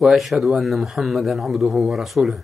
وأشهد أن محمدا عبده ورسوله.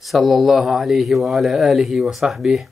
صلى الله عليه وعلى آله وصحبه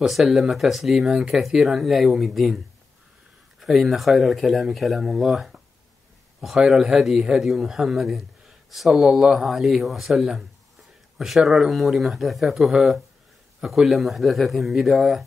وسلم تسليما كثيرا إلى يوم الدين. فإن خير الكلام كلام الله وخير الهدي هدي محمد صلى الله عليه وسلم وشر الأمور محدثاتها وكل محدثة بدعة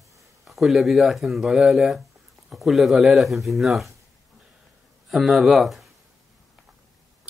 وكل بدعة ضلالة وكل ضلالة في النار. Əmmə ba'd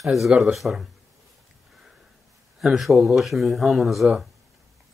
Əziz qardaşlarım Həmişə olduğu kimi hamınıza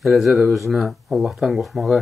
eləcə də özümə Allahdan qorxmağı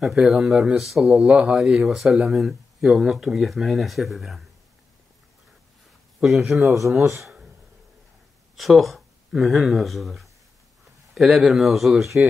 və Peyğəmbərimiz sallallahu aleyhi və səlləmin yolunu tutub getməyi nəsiyyət edirəm. Bugünkü mövzumuz çox mühüm mövzudur. Elə bir mövzudur ki,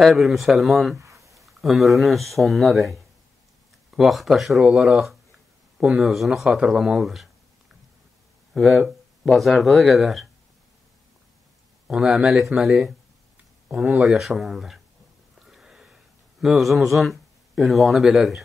hər bir müsəlman ömrünün sonuna dəy vaxtaşırı olaraq bu mövzunu xatırlamalıdır və bacardığı qədər ona əməl etməli, onunla yaşamalıdır. Mövzumuzun ünvanı belədir.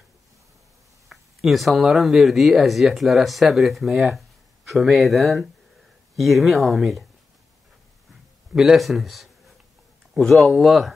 İnsanların verdiyi əziyyətlərə səbr etməyə kömək edən 20 amil. Biləsiniz, Uca Allah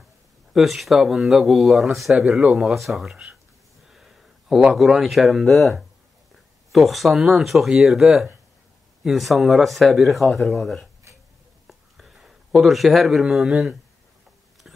öz kitabında qullarını səbirli olmağa çağırır. Allah Quran-ı kərimdə 90-dan çox yerdə insanlara səbiri xatırladır. Odur ki, hər bir mümin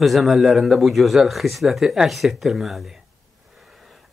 öz əməllərində bu gözəl xisləti əks etdirməlidir.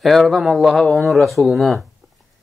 Əgər adam Allaha və onun rəsuluna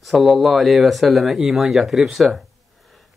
sallallahu aleyhi və səlləmə iman gətiribsə,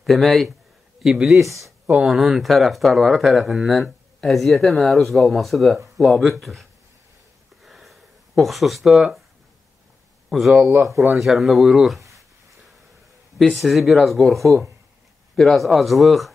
demək, iblis və onun tərəfdarları tərəfindən əziyyətə məruz qalması da labüddür. Bu xüsusda Uca Allah Quran-ı kərimdə buyurur, biz sizi biraz qorxu, biraz aclıq,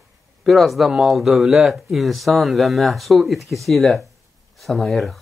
biraz da mal, dövlət, insan və məhsul itkisi ilə sanayırıq.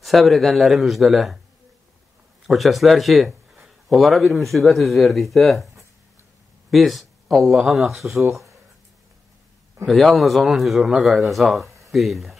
Səbr edənləri müjdələ. O kəslər ki, onlara bir müsibət üz verdikdə, biz Allaha məxsusuq və yalnız onun hüzuruna qayıdacaq deyirlər.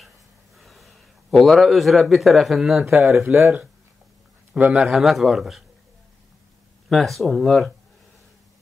Onlara öz Rəbbi tərəfindən təriflər və mərhəmət vardır. Məhz onlar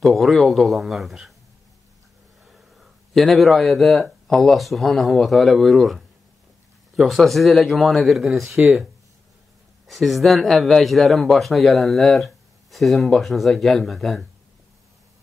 doğru yolda olanlardır. Yenə bir ayədə Allah subhanahu wa ta'ala buyurur, Yoxsa siz elə güman edirdiniz ki, sizdən əvvəlkilərin başına gələnlər sizin başınıza gəlmədən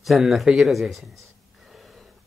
cənnətə girəcəksiniz.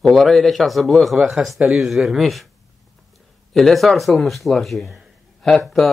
Onlara elə kasıblıq və xəstəlik üz vermiş, elə sarsılmışdılar ki, hətta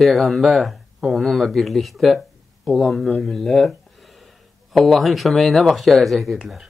Peyğəmbər onunla birlikdə olan möminlər Allahın köməyi nə vaxt gələcək dedilər.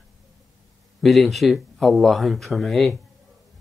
Bilin ki, Allahın köməyi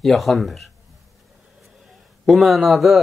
yaxındır. Bu mənada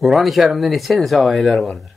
Quran-ı kərimdə neçə-neçə ayələr vardır.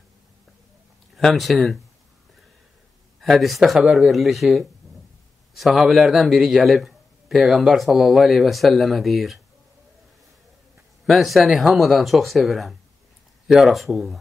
Həmçinin hədistə xəbər verilir ki, sahabilərdən biri gəlib Peyğəmbər sallallahu aleyhi və səlləmə deyir, mən səni hamıdan çox sevirəm, ya Rasulullah.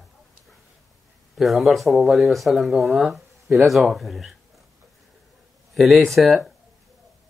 Peyğəmbər sallallahu aleyhi və səlləm də ona belə cavab verir. Elə isə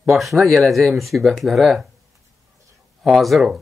başına gələcək müsibətlərə hazır ol.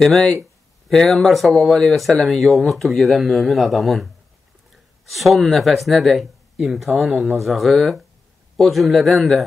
Demək, Peyğəmbər səlləmin yolunu tutub gedən mömin adamın son nəfəsinə də imtihan olunacağı, o cümlədən də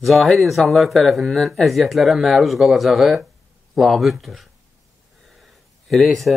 zahir insanlar tərəfindən əziyyətlərə məruz qalacağı labüddür. Elə isə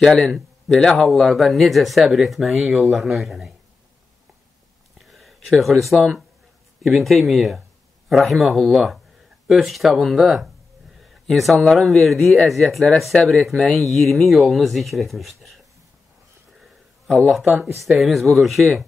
gəlin belə hallarda necə səbr etməyin yollarını öyrənək. Şeyxülislam İbn Teymiyyə rahiməhullah öz kitabında insanların verdiyi əziyyətlərə səbr etməyin 20 yolunu zikr etmişdir. Allahdan istəyimiz budur ki,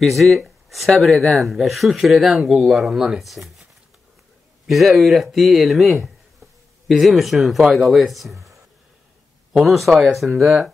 bizi səbr edən və şükr edən qullarından etsin. Bizə öyrətdiyi elmi bizim üçün faydalı etsin. Onun sayəsində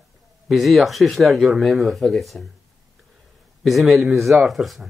bizi yaxşı işlər görməyə müvəffəq etsin. bizim elmimizi artırsın.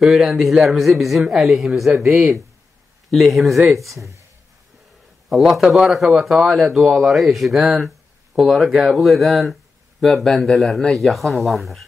Öyrəndiklərimizi bizim əleyhimizə deyil, lehimizə etsin. Allah təbarəkə və tealə duaları eşidən, onları qəbul edən və bəndələrinə yaxın olandır.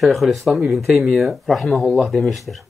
Şeyxülislam İbn Teymiyyə rahiməhullah demişdir.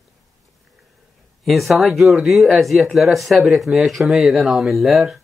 İnsana gördüyü əziyyətlərə səbr etməyə kömək edən amillər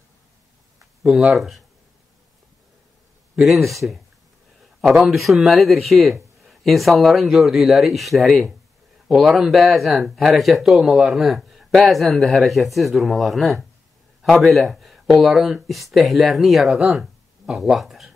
bunlardır. Birincisi, adam düşünməlidir ki, insanların gördükləri işləri, onların bəzən hərəkətdə olmalarını, bəzən də hərəkətsiz durmalarını, ha belə onların istəklərini yaradan Allahdır.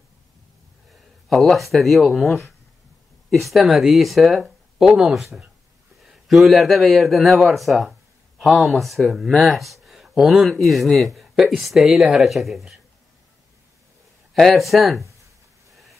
Allah istədiyi olmuş, istəmədiyi isə olmamışdır. Göylərdə və yerdə nə varsa, hamısı məhz onun izni və istəyi ilə hərəkət edir. Əgər sən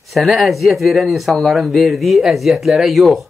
sənə əziyyət verən insanların verdiyi əziyyətlərə yox,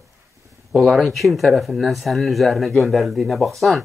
onların kim tərəfindən sənin üzərinə göndərildiyinə baxsan,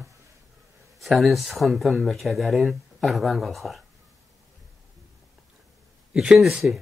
sənin sıxıntın və kədərin aradan qalxar. İkincisi,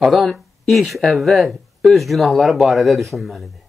adam ilk əvvəl öz günahları barədə düşünməlidir.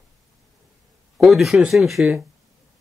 Qoy düşünsün ki,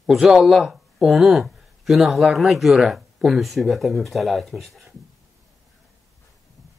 Uca Allah onu günahlarına görə bu müsibətə mübtəla etmişdir.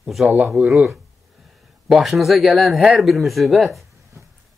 Uca Allah buyurur, başınıza gələn hər bir müsibət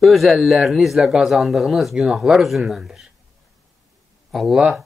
öz əllərinizlə qazandığınız günahlar üzündəndir. Allah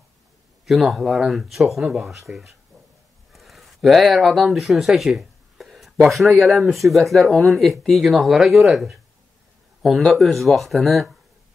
günahların çoxunu bağışlayır. Və əgər adam düşünsə ki, başına gələn müsibətlər onun etdiyi günahlara görədir, onda öz vaxtını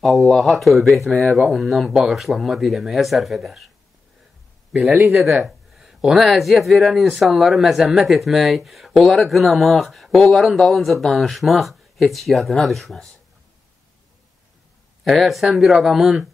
Allaha tövbə etməyə və ondan bağışlanma diləməyə sərf edər. Beləliklə də ona əziyyət verən insanları məzəmmət etmək, onları qınamaq və onların dalınca danışmaq heç yadına düşməz. Əgər sən bir adamın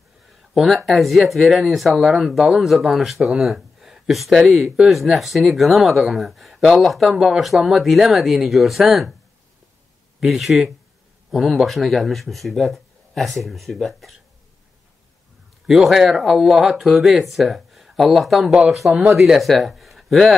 ona əziyyət verən insanların dalınca danışdığını, üstəlik öz nəfsini qınamadığını və Allahdan bağışlanma diləmədiyini görsən, bil ki, onun başına gəlmiş müsibət əsl müsibətdir. Yox, əgər Allaha tövbə etsə, Allahdan bağışlanma diləsə və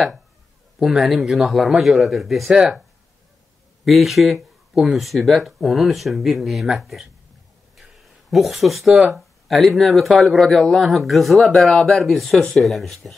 bu mənim günahlarıma görədir desə, bil ki, bu müsibət onun üçün bir neymətdir. Bu xüsusda Əli ibn Əbi Talib radiyallahu anh qızıla bərabər bir söz söyləmişdir.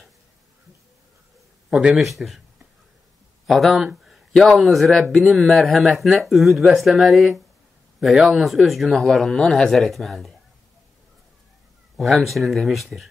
O demişdir, adam yalnız Rəbbinin mərhəmətinə ümid bəsləməli və yalnız öz günahlarından həzər etməlidir. O həmçinin demişdir,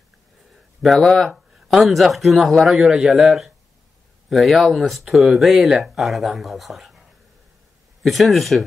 bəla ancaq günahlara görə gələr və yalnız tövbə ilə aradan qalxar. Üçüncüsü,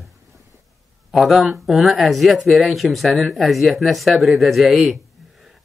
adam ona əziyyət verən kimsənin əziyyətinə səbr edəcəyi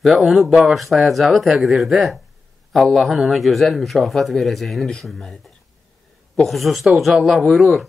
və onu bağışlayacağı təqdirdə Allahın ona gözəl mükafat verəcəyini düşünməlidir. Bu xüsusda Uca Allah buyurur,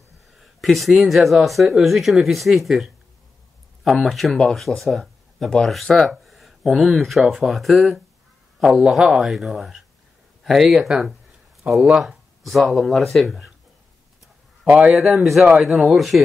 Pisliyin cəzası özü kimi pislikdir. Amma kim bağışlasa və barışsa, onun mükafatı Allaha aid olar. Həqiqətən, Allah zalimları sevmir. Ayədən bizə aydın olur ki,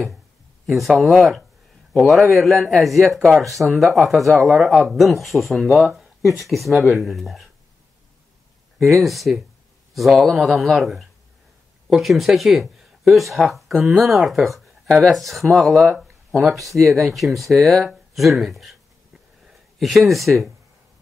insanlar onlara verilən əziyyət qarşısında atacaqları addım xüsusunda üç qismə bölünürlər. Birincisi, zalim adamlardır. O kimsə ki, öz haqqından artıq əvəz çıxmaqla ona pislik edən kimsəyə zülm edir. İkincisi,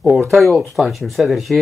orta yol tutan kimsədir ki,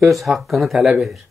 öz haqqını tələb edir.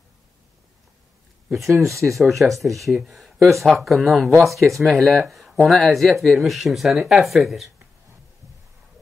Üçüncüsü isə o kəsdir ki, öz haqqından vaz keçməklə ona əziyyət vermiş kimsəni əff edir.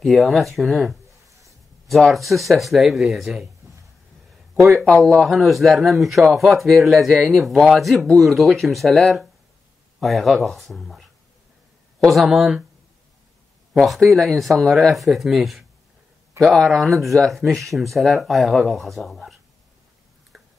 Qiyamət günü carçız səsləyib deyəcək. Qoy Allahın özlərinə mükafat veriləcəyini vacib buyurduğu kimsələr ayağa qalxsınlar. O zaman vaxtı ilə insanları əff etmiş və aranı düzəltmiş kimsələr ayağa qalxacaqlar.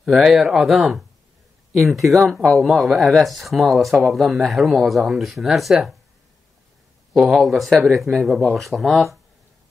Və əgər adam intiqam almaq və əvəz çıxmaqla savabdan məhrum olacağını düşünərsə, o halda səbr etmək və bağışlamaq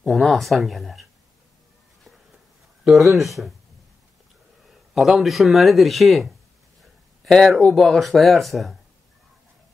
ona asan gələr. Dördüncüsü, Adam düşünməlidir ki, əgər o bağışlayarsa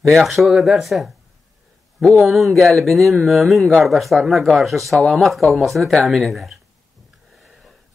və yaxşılıq edərsə, bu onun qəlbinin mömin qardaşlarına qarşı salamat qalmasını təmin edər.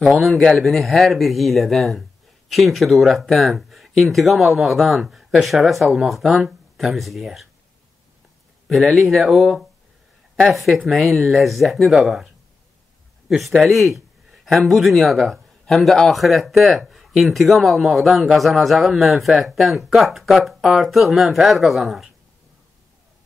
Və onun qəlbini hər bir hilədən, kin-kidurətdən, intiqam almaqdan və şərə salmaqdan təmizləyər. Beləliklə o, əff etməyin ləzzətini dadar. Üstəlik, həm bu dünyada, həm də axirətdə intiqam almaqdan qazanacağı mənfəətdən qat-qat artıq mənfəət qazanar.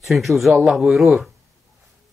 Çünki uca Allah buyurur,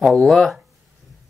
Allah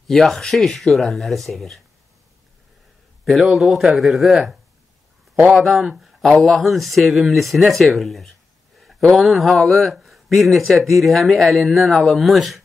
yaxşı iş görənləri sevir. Belə olduğu təqdirdə o adam Allahın sevimlisinə çevrilir və onun halı bir neçə dirhəmi əlindən alınmış,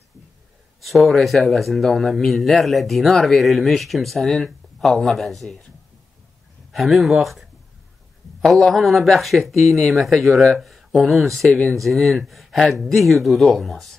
sonra isə əvəzində ona minlərlə dinar verilmiş kimsənin halına bənzəyir. Həmin vaxt Allahın ona bəxş etdiyi neymətə görə onun sevincinin həddi hüdudu olmaz.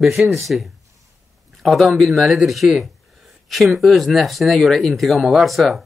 Beşincisi, adam bilməlidir ki, kim öz nəfsinə görə intiqam alarsa,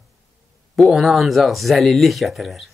bu ona ancaq zəlillik gətirir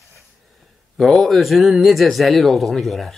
və o özünün necə zəlil olduğunu görər.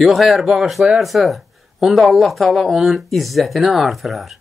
Yox, əgər bağışlayarsa, onda Allah Taala onun izzətini artırar.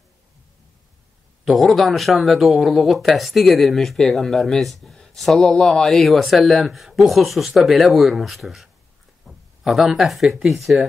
Doğru danışan və doğruluğu təsdiq edilmiş Peyğəmbərimiz sallallahu aleyhi və səlləm bu xüsusda belə buyurmuşdur. Adam əff etdikcə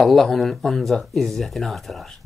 Allah onun ancaq izzətini artırar.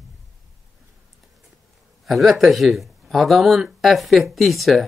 Əlbəttə ki, adamın əff etdikcə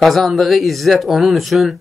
qazandığı izzət onun üçün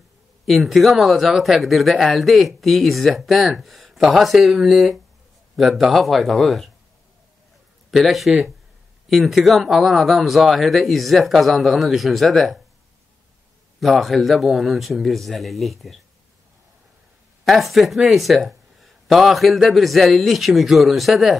intiqam alacağı təqdirdə əldə etdiyi izzətdən daha sevimli və daha faydalıdır. Belə ki, intiqam alan adam zahirdə izzət qazandığını düşünsə də, daxildə bu onun üçün bir zəlillikdir. Əff etmək isə daxildə bir zəlillik kimi görünsə də,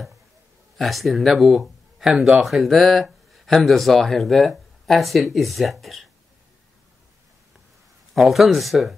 əslində bu həm daxildə, həm də zahirdə əsl izzətdir. Altıncısı,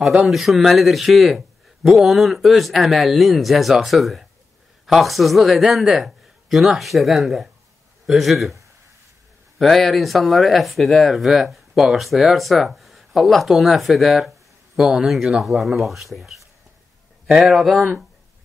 adam düşünməlidir ki, bu onun öz əməlinin cəzasıdır. Haqsızlıq edən də, günah işlədən də özüdür. Və əgər insanları əff edər və bağışlayarsa, Allah da onu əff edər və onun günahlarını bağışlayar. Əgər adam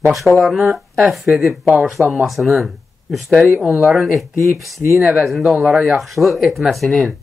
başqalarını əff edib bağışlanmasının, üstəlik onların etdiyi pisliyin əvəzində onlara yaxşılıq etməsinin,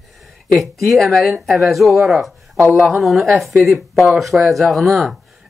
etdiyi əməlin əvəzi olaraq Allahın onu əff edib bağışlayacağına,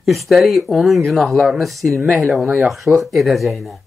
üstəlik onun günahlarını silməklə ona yaxşılıq edəcəyinə.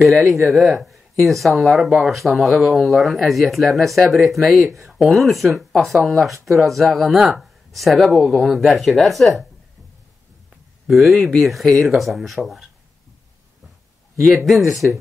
Beləliklə də insanları bağışlamağı və onların əziyyətlərinə səbr etməyi onun üçün asanlaşdıracağına səbəb olduğunu dərk edərsə, böyük bir xeyir qazanmış olar. Yeddincisi,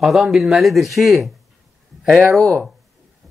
adam bilməlidir ki, əgər o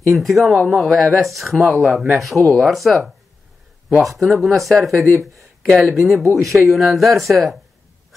intiqam almaq və əvəz çıxmaqla məşğul olarsa, vaxtını buna sərf edib qəlbini bu işə yönəldərsə,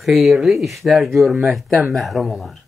xeyirli işlər görməkdən məhrum olar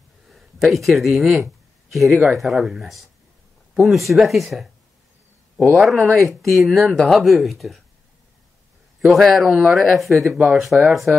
və itirdiyini geri qaytara bilməz. Bu müsibət isə onların ona etdiyindən daha böyükdür. Yox, əgər onları əff edib bağışlayarsa,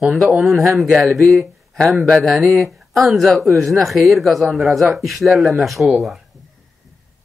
onda onun həm qəlbi, həm bədəni ancaq özünə xeyir qazandıracaq işlərlə məşğul olar.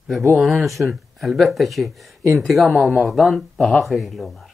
Və bu onun üçün əlbəttə ki, intiqam almaqdan daha xeyirli olar.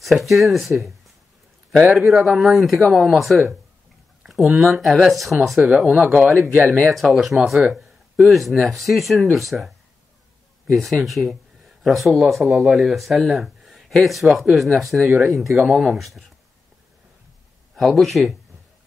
Səkizincisi, əgər bir adamdan intiqam alması ondan əvəz çıxması və ona qalib gəlməyə çalışması öz nəfsi üçündürsə, bilsin ki, Rasulullah sallallahu aleyhi və səlləm heç vaxt öz nəfsinə görə intiqam almamışdır. Halbuki,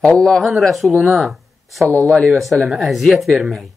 Allahın rəsuluna sallallahu aleyhi və səlləmə əziyyət vermək,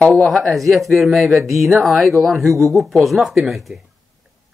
Allaha əziyyət vermək və dinə aid olan hüququ pozmaq deməkdir.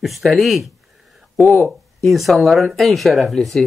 Üstəlik, o, insanların ən şərəflisi,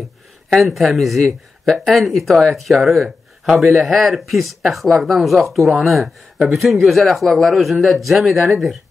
ən təmizi və ən itayətkarı, ha belə hər pis əxlaqdan uzaq duranı və bütün gözəl əxlaqları özündə cəm edənidir.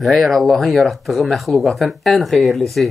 Və əgər Allahın yaratdığı məxluqatın ən xeyirlisi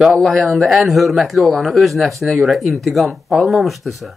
və Allah yanında ən hörmətli olanı öz nəfsinə görə intiqam almamışdırsa,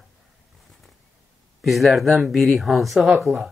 bizlərdən biri hansı haqla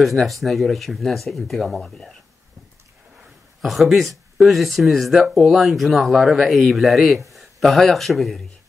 öz nəfsinə görə kimdənsə intiqam ala bilər? Axı biz öz içimizdə olan günahları və eyibləri daha yaxşı bilirik.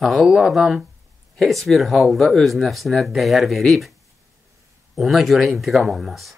Ağıllı adam heç bir halda öz nəfsinə dəyər verib, ona görə intiqam almaz.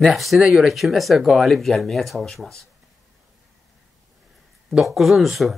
Nəfsinə görə kiməsə qalib gəlməyə çalışmaz. 9-uncusu,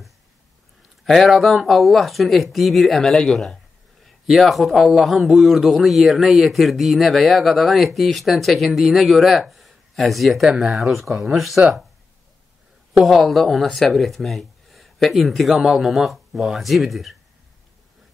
əgər adam Allah üçün etdiyi bir əmələ görə, yaxud Allahın buyurduğunu yerinə yetirdiyinə və ya qadağan etdiyi işdən çəkindiyinə görə əziyyətə məruz qalmışsa, o halda ona səbr etmək və intiqam almamaq vacibdir.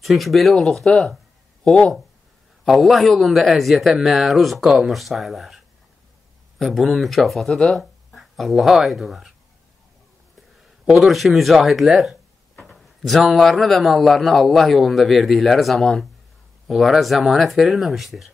Çünki belə olduqda o, Allah yolunda əziyyətə məruz qalmış sayılar. Və bunun mükafatı da Allaha aid olar. Odur ki, mücahidlər canlarını və mallarını Allah yolunda verdikləri zaman onlara zəmanət verilməmişdir.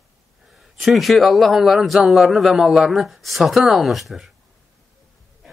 Çünki Allah onların canlarını və mallarını satın almışdır.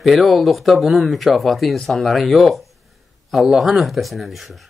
Belə olduqda bunun mükafatı insanların yox, Allahın öhdəsinə düşür.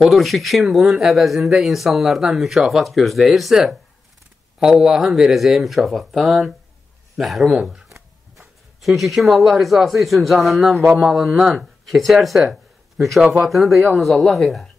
Odur ki, kim bunun əvəzində insanlardan mükafat gözləyirsə, Allahın verəcəyi mükafatdan məhrum olur. Çünki kim Allah rizası üçün canından və malından keçərsə, mükafatını da yalnız Allah verər.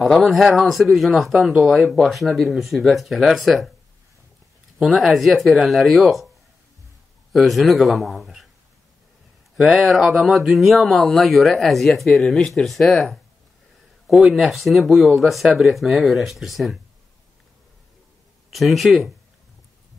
Adamın hər hansı bir günahdan dolayı başına bir müsibət gələrsə, ona əziyyət verənləri yox, özünü qılamalıdır. Və əgər adama dünya malına görə əziyyət verilmişdirsə, qoy nəfsini bu yolda səbr etməyə öyrəşdirsin. Çünki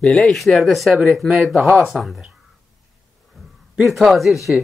belə işlərdə səbr etmək daha asandır. Bir tacir ki,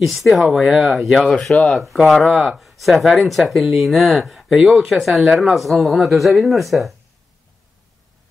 isti havaya, yağışa, qara, səfərin çətinliyinə və yol kəsənlərin azğınlığına dözə bilmirsə,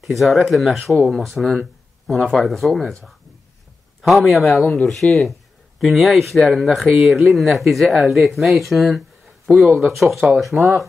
ticarətlə məşğul olmasının ona faydası olmayacaq. Hamıya məlumdur ki, dünya işlərində xeyirli nəticə əldə etmək üçün bu yolda çox çalışmaq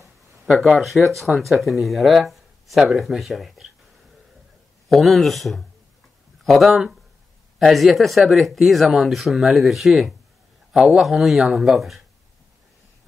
və qarşıya çıxan çətinliklərə səbr etmək gərəkdir. Onuncusu, adam əziyyətə səbr etdiyi zaman düşünməlidir ki, Allah onun yanındadır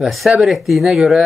və səbr etdiyinə görə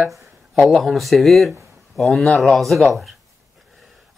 Allah onu sevir və ondan razı qalır.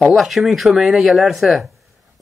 Allah kimin köməyinə gələrsə,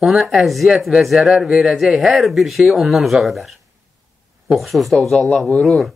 ona əziyyət və zərər verəcək hər bir şeyi ondan uzaq edər. Bu xüsusda uca Allah buyurur,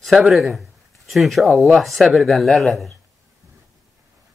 səbr edin, çünki Allah səbr edənlərlədir.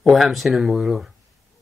O həmsinin buyurur,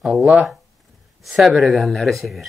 Allah səbr edənləri sevir.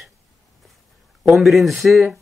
11-incisi,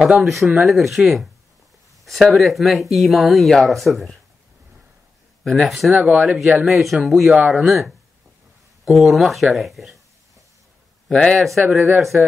adam düşünməlidir ki, səbr etmək imanın yarısıdır. Və nəfsinə qalib gəlmək üçün bu yarını qorumaq gərəkdir. Və əgər səbr edərsə,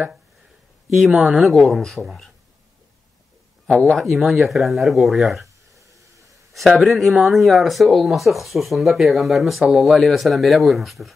imanını qorumuş olar. Allah iman gətirənləri qoruyar. Səbrin imanın yarısı olması xüsusunda Peyğəmbərimiz sallallahu aleyhi və sələm belə buyurmuşdur.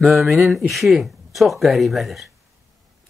Möminin işi çox qəribədir.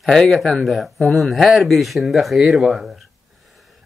Həqiqətən də onun hər bir işində xeyir vardır.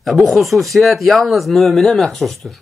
Və bu xüsusiyyət yalnız möminə məxsusdur.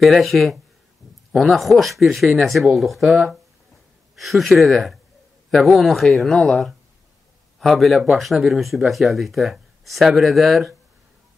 Belə ki, ona xoş bir şey nəsib olduqda şükür edər və bu onun xeyrinə olar. Ha belə başına bir müsibət gəldikdə səbr edər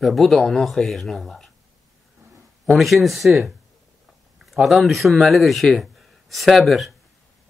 və bu da onun xeyrinə olar. 12-cisi, adam düşünməlidir ki, səbr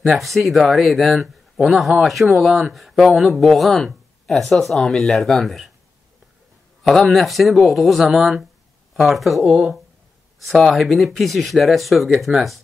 nəfsi idarə edən, ona hakim olan və onu boğan əsas amillərdəndir. Adam nəfsini boğduğu zaman artıq o sahibini pis işlərə sövq etməz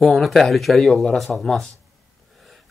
və onu təhlükəli yollara salmaz.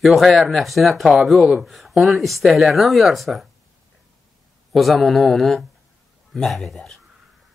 Yox, əgər nəfsinə tabi olub, onun istəklərinə uyarsa, o zaman o onu məhv edər.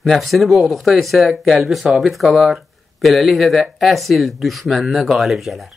Nəfsini boğduqda isə qəlbi sabit qalar, beləliklə də əsil düşməninə qalib gələr.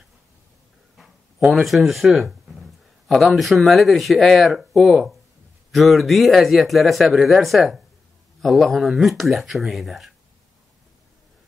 13-cüsü, adam düşünməlidir ki, əgər o gördüyü əziyyətlərə səbr edərsə, Allah ona mütləq kömək edər.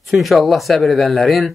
Çünki Allah səbr edənlərin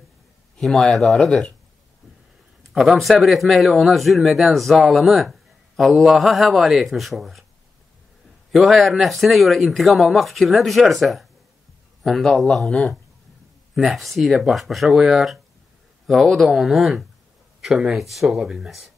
himayədarıdır. Adam səbr etməklə ona zülm edən zalımı Allaha həvalə etmiş olur. Yox, əgər nəfsinə görə intiqam almaq fikrinə düşərsə, onda Allah onu nəfsi ilə baş-başa qoyar və o da onun köməkçisi ola bilməz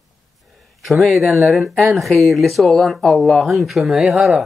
kömək edənlərin ən xeyirlisi olan Allahın köməyi hara?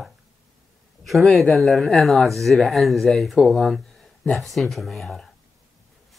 Kömək edənlərin ən acizi və ən zəifi olan nəfsin köməyi hara?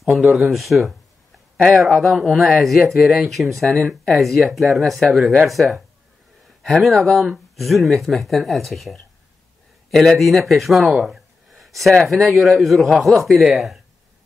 14-cüsü, əgər adam ona əziyyət verən kimsənin əziyyətlərinə səbr edərsə, həmin adam zülm etməkdən əl çəkər. Elədiyinə peşman olar. Səhəfinə görə üzrxaqlıq diləyər.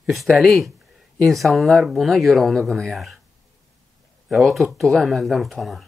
Üstəlik, insanlar buna görə onu qınayar və o tutduğu əməldən utanar.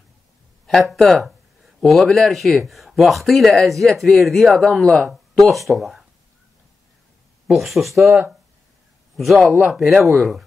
Hətta ola bilər ki, vaxtı ilə əziyyət verdiyi adamla dost olar. Bu xüsusda Uca Allah belə buyurur.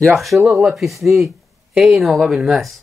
Yaxşılıqla pislik eyni ola bilməz.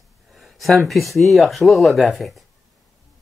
Sən pisliyi yaxşılıqla dəf et.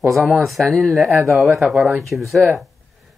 O zaman səninlə ədavət aparan kimsə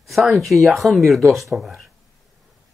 sanki yaxın bir dost olar.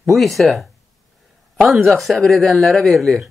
Bu isə ancaq səbr edənlərə verilir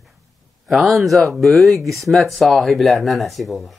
və ancaq böyük qismət sahiblərinə nəsib olur.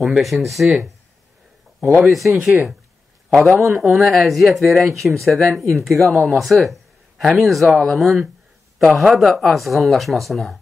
15-cisi, ola bilsin ki, adamın ona əziyyət verən kimsədən intiqam alması həmin zalımın daha da azğınlaşmasına,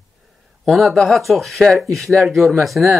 ona daha çox şər işlər görməsinə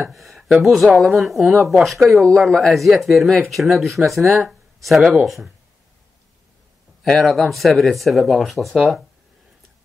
və bu zalımın ona başqa yollarla əziyyət vermək fikrinə düşməsinə səbəb olsun. Əgər adam səbir etsə və bağışlasa,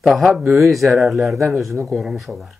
daha böyük zərərlərdən özünü qorumuş olar.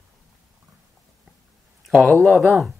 Ağıllı adam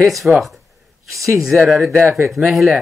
heç vaxt kiçik zərəri dəf etməklə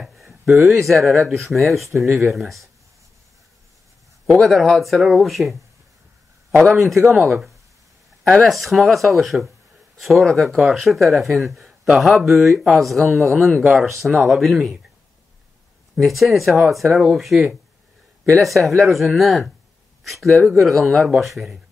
böyük zərərə düşməyə üstünlük verməz. O qədər hadisələr olub ki, adam intiqam alıb, əvəz sıxmağa çalışıb, sonra da qarşı tərəfin daha böyük azğınlığının qarşısını ala bilməyib. Neçə-neçə hadisələr olub ki, belə səhvlər özündən kütləvi qırğınlar baş verib.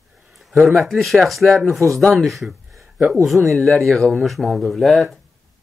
Hörmətli şəxslər nüfuzdan düşüb və uzun illər yığılmış mal-dövlət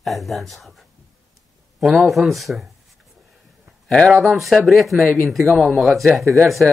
əldən çıxıb. 16-cısı Əgər adam səbr etməyib intiqam almağa cəhd edərsə,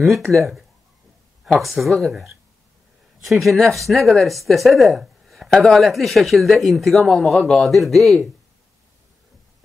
mütləq haqsızlıq edər. Çünki nəfs nə qədər istəsə də, ədalətli şəkildə intiqam almağa qadir deyil.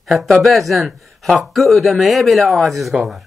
Hətta bəzən haqqı ödəməyə belə aciz qalar.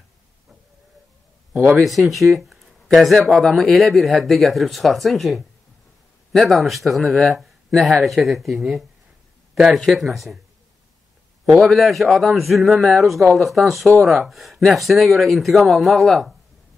Ola bilsin ki, qəzəb adamı elə bir həddə gətirib çıxartsın ki, nə danışdığını və nə hərəkət etdiyini dərk etməsin. Ola bilər ki, adam zülmə məruz qaldıqdan sonra nəfsinə görə intiqam almaqla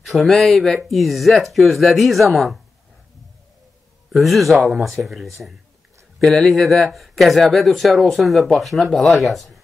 kömək və izzət gözlədiyi zaman özü zalıma çevrilsin. Beləliklə də qəzəbə düşər olsun və başına bəla gəlsin.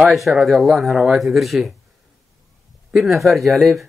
Ayşə radiyallahu anh rəvayət edir ki, bir nəfər gəlib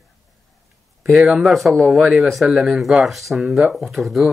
Peyğəmbər sallallahu aleyhi və səlləmin qarşısında oturdu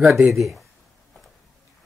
və dedi,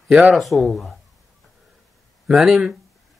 Ya Rasulullah, mənim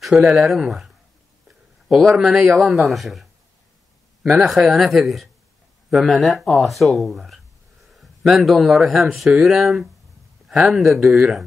kölələrim var. Onlar mənə yalan danışır, mənə xəyanət edir və mənə asi olurlar. Mən də onları həm söyürəm, həm də döyürəm.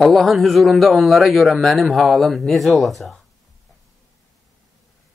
Allahın hüzurunda onlara görə mənim halım necə olacaq?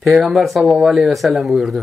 Peyğəmbər sallallahu aleyhi və səlləm buyurdu.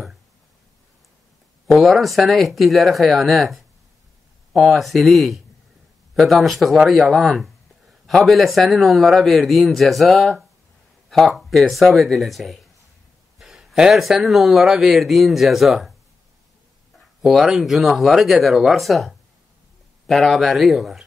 Onların sənə etdikləri xəyanət, asilik və danışdıqları yalan, ha belə sənin onlara verdiyin cəza haqq hesab ediləcək. Əgər sənin onlara verdiyin cəza onların günahları qədər olarsa, bərabərlik olar.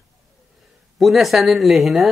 Bu nə sənin lehinə,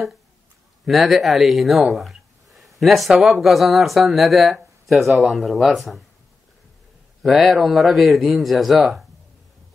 nə də əleyhinə olar. Nə savab qazanarsan, nə də cəzalandırılarsan. Və əgər onlara verdiyin cəza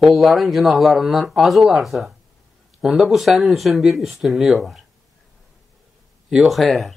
onların günahlarından az olarsa, onda bu sənin üçün bir üstünlük olar. Yox əgər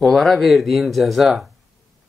onlara verdiyin cəza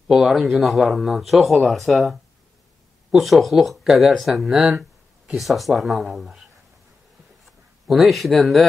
onların günahlarından çox olarsa, bu çoxluq qədər səndən qisaslarını alırlar. Bunu eşidəndə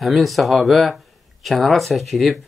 həmin sahabə kənara çəkilib,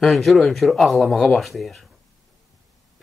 hönkür-hönkür ağlamağa başlayır.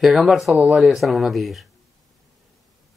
Peyğəmbər sallallahu aleyhi ve sellem ona deyir,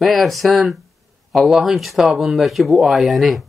Məyər sən Allahın kitabındakı bu ayəni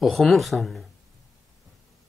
oxumursanmı?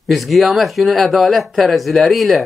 Biz qiyamət günü ədalət tərəziləri ilə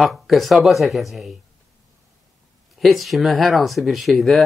haqq hesaba çəkəcəyik. Heç kimə hər hansı bir şeydə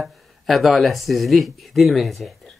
ədalətsizlik edilməyəcəkdir.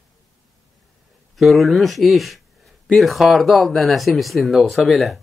Görülmüş iş bir xardal dənəsi mislində olsa belə,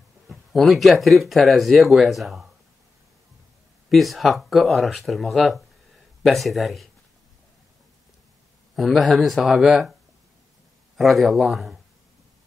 onu gətirib tərəziyə qoyacaq. Biz haqqı araşdırmağa bəs edərik. Onda həmin sahabə radiyallahu anh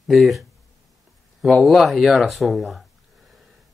deyir, Vallahi ya Rasulullah,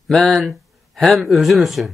mən həm özüm üçün,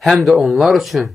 həm də onlar üçün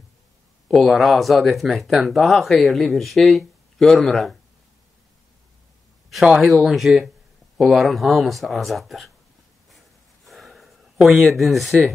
onları azad etməkdən daha xeyirli bir şey görmürəm. Şahid olun ki, onların hamısı azaddır. 17-cisi,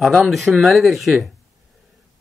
adam düşünməlidir ki,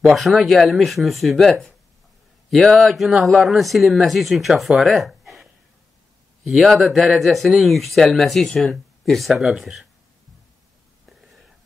başına gəlmiş müsibət ya günahlarının silinməsi üçün kəffarə, ya da dərəcəsinin yüksəlməsi üçün bir səbəbdir.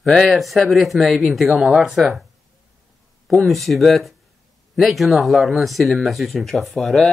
Və əgər səbr etməyib intiqam alarsa, bu müsibət nə günahlarının silinməsi üçün kəffarə,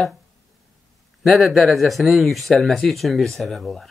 nə də dərəcəsinin yüksəlməsi üçün bir səbəb olar.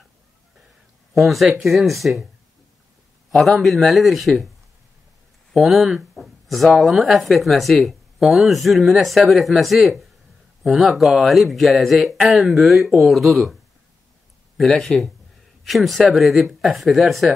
18-incisi, Adam bilməlidir ki, onun zalımı əff etməsi, onun zülmünə səbr etməsi ona qalib gələcək ən böyük ordudur. Belə ki, kim səbr edib əff edərsə,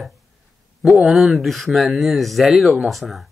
bu onun düşməninin zəlil olmasına,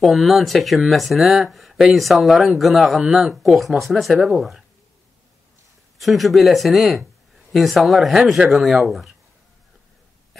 ondan çəkinməsinə və insanların qınağından qorxmasına səbəb olar. Çünki beləsini insanlar həmişə qınayarlar.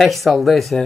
Əks halda isə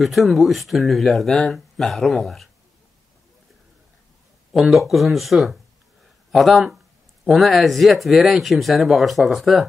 bütün bu üstünlüklərdən məhrum olar. 19-cusu, adam ona əziyyət verən kimsəni bağışladıqda,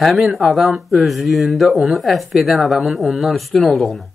həmin adam özlüyündə onu əff edən adamın ondan üstün olduğunu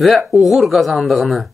və uğur qazandığını,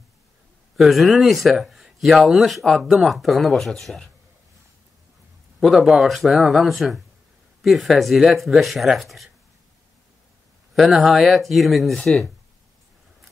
özünün isə yanlış addım attığını başa düşər. Bu da bağışlayan adam üçün bir fəzilət və şərəfdir. Və nəhayət 20-cisi,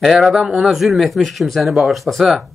əgər adam ona zülm etmiş kimsəni bağışlasa,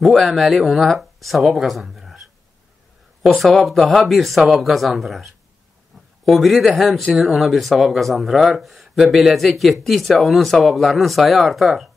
bu əməli ona savab qazandırar. O savab daha bir savab qazandırar. O biri də həmçinin ona bir savab qazandırar və beləcə getdikcə onun savablarının sayı artar.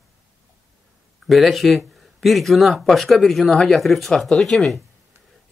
Belə ki, bir günah başqa bir günaha gətirib çıxartdığı kimi,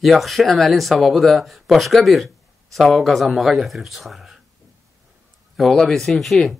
yaxşı əməlin savabı da başqa bir savab qazanmağa gətirib çıxarır. Və ola bilsin ki,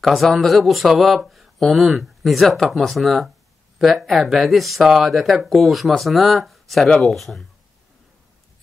qazandığı bu savab onun nicat tapmasına və əbədi saadətə qovuşmasına səbəb olsun.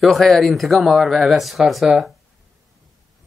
Yox, əgər intiqam alar və əvəz çıxarsa,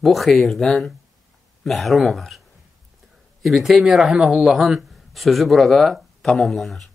bu xeyirdən məhrum olar. İbn Teymiyyə rahiməhullahın sözü burada tamamlanır.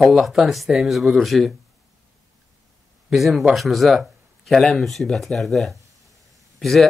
Allahdan istəyimiz budur ki, bizim başımıza gələn müsibətlərdə bizə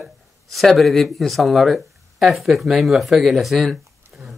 səbr edib insanları əff etməyi müvəffəq eləsin,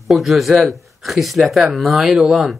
o gözəl xislətə nail olan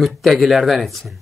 müttəqilərdən etsin.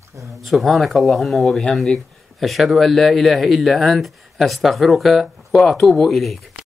Subhanək Allahumma və bihəmdik, əşhədu ən la iləhə illə ənd, əstəğfiruka və atubu iləyik.